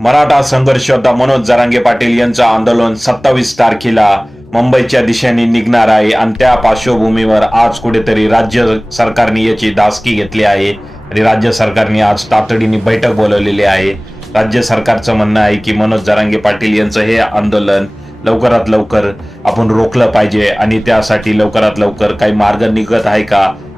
मराठा संघर्ष योद्धा मनोज जरांगे पाटील यांचं आंदोलन सत्तावीस तारखेला मुंबईच्या दिशेने निघणार आहे आणि त्या पार्श्वभूमीवर आज कुठेतरी राज्य सरकारने याची दासकी घेतली आहे आणि राज्य सरकारने आज तातडीने बैठक बोलवलेली आहे. राज्य सरकारचं म्हणणं आहे की मनोज जरांगे पाटील यांचं हे आंदोलन लवकरात लवकर आपण रोखलं पाहिजे आणि त्यासाठी लवकरात लवकर काही मार्ग निघत आहे का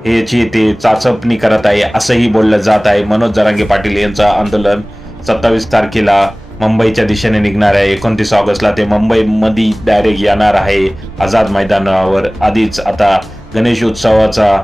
याची ते चाचपणी करत आहे असंही बोललं जात आहे. मनोज जरांगे पाटील यांचं आंदोलन सत्तावीस तारखेला मुंबईच्या दिशेने निघणार आहे. एकोणतीस ऑगस्टला ते मुंबईमध्ये डायरेक्ट येणार आहे. आझाद मैदानावर आधीच आता गणेश उत्सवाचा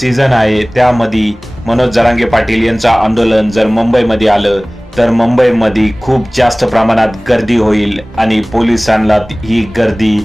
सीझन आहे. त्यामध्ये मनोज जरांगे पाटील यांचं आंदोलन जर मुंबईमध्ये आलं तर मुंबईमध्ये खूप जास्त प्रमाणात गर्दी होईल आणि पोलिसांना ही गर्दी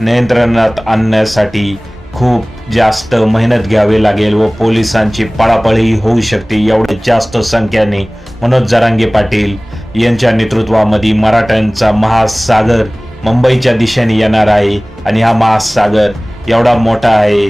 नियंत्रणात आणण्यासाठी खूप जास्त मेहनत घ्यावी लागेल व पोलिसांची पळापळी होऊ शकते एवढे जास्त संख्येने मनोज जरांगे पाटील यांच्या नेतृत्वामध्ये मराठ्यांचा महासागर मुंबईच्या दिशेने येणार आहे. आणि हा महासागर एवढा मोठा आहे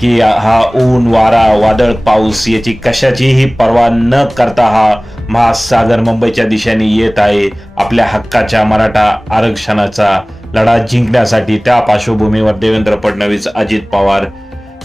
की हा ऊन वारा वादळ पाऊस याची कशाचीही पर्वा न करता हा महासागर मुंबईच्या दिशेने येत आहे. आपल्या हक्काच्या मराठा आरक्षणाचा लढा जिंकण्यासाठी त्या पार्श्वभूमीवर देवेंद्र फडणवीस अजित पवार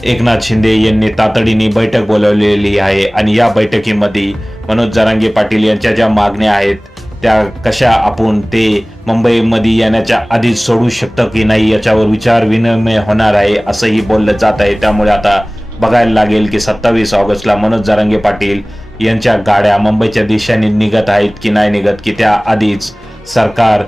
एकनाथ शिंदे यांनी तातडीने बैठक बोलावलेली आहे आणि या बैठकीमध्ये मनोज जरांगे पाटील यांच्या ज्या मागण्या आहेत त्या कशा आपण ते मुंबईमध्ये येण्याच्या आधीच सोडू शकतं की नाही याच्यावर विचार विनिमय होणार आहे असंही बोललं जात आहे. त्यामुळे आता बघायला लागेल की सत्तावीस ऑगस्टला मनोज जरांगे पाटील यांच्या गाड्या मुंबईच्या दिशेने निघत आहेत की नाही निघत की त्या आधीच सरकार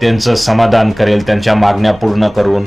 त्यांचं समाधान करेल त्यांच्या मागण्या पूर्ण करून.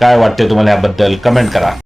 काय वाटते तुम्हाला याबद्दल? कमेंट करा.